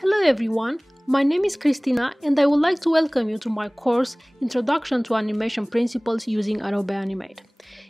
Hello everyone, my name is Cristina and I would like to welcome you to my course Introduction to Animation Principles using Adobe Animate.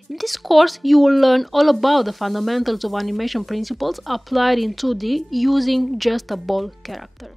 In this course, you will learn all about the fundamentals of animation principles applied in 2D using just a ball character.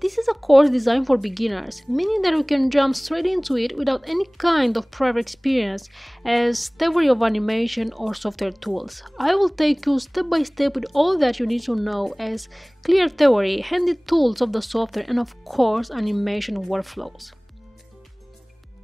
This is a course designed for beginners, meaning that we can jump straight into it without any kind of prior experience as theory of animation or software tools. I will take you step by step with all that you need to know as clear theory, handy tools of the software and of course animation workflows.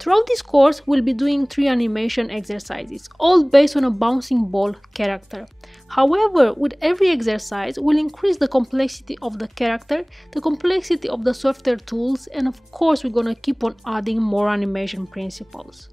Throughout this course, we'll be doing three animation exercises, all based on a bouncing ball character. However, with every exercise, we'll increase the complexity of the character, the complexity of the software tools, and of course, we're gonna keep on adding more animation principles.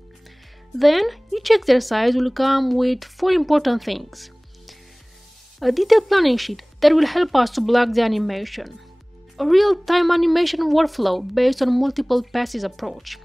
Then, each exercise will come with four important things. A detailed planning sheet that will help us to block the animation. A real-time animation workflow based on multiple passes approach.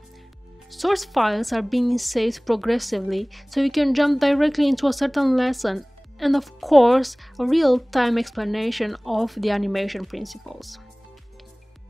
Source files are being saved progressively so you can jump directly into a certain lesson and of course a real-time explanation of the animation principles.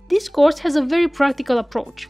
This course has a very practical approach.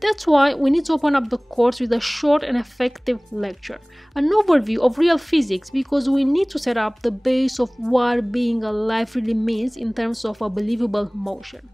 That's why we need to open up the course with a short and effective lecture, an overview of real physics because we need to set up the base of what being alive really means in terms of a believable motion.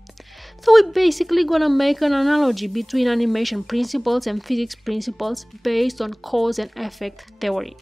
So we're basically gonna make an analogy between animation principles and physics principles based on cause and effect theory.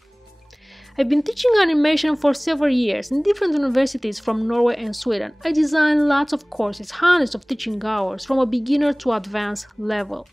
I've been teaching animation for several years in different universities from Norway and Sweden. I designed lots of courses, hundreds of teaching hours, from a beginner to advanced level.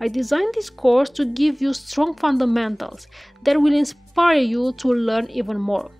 I designed this course to give you strong fundamentals that will inspire you to learn even more.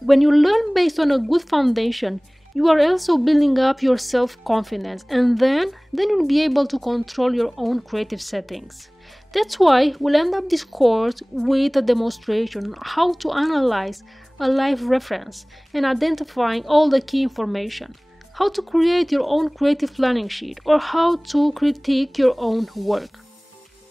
When you learn based on a good foundation, you are also building up your self-confidence and then then you'll be able to control your own creative settings. That's why we'll end up this course with a demonstration how to analyze a live reference and identifying all the key information, how to create your own creative planning sheet or how to critique your own work.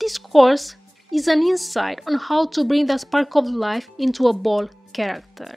This course is an insight on how to bring the spark of life into a ball character.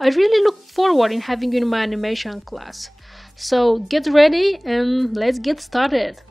I really look forward in having you in my animation class. So get ready and let's get started.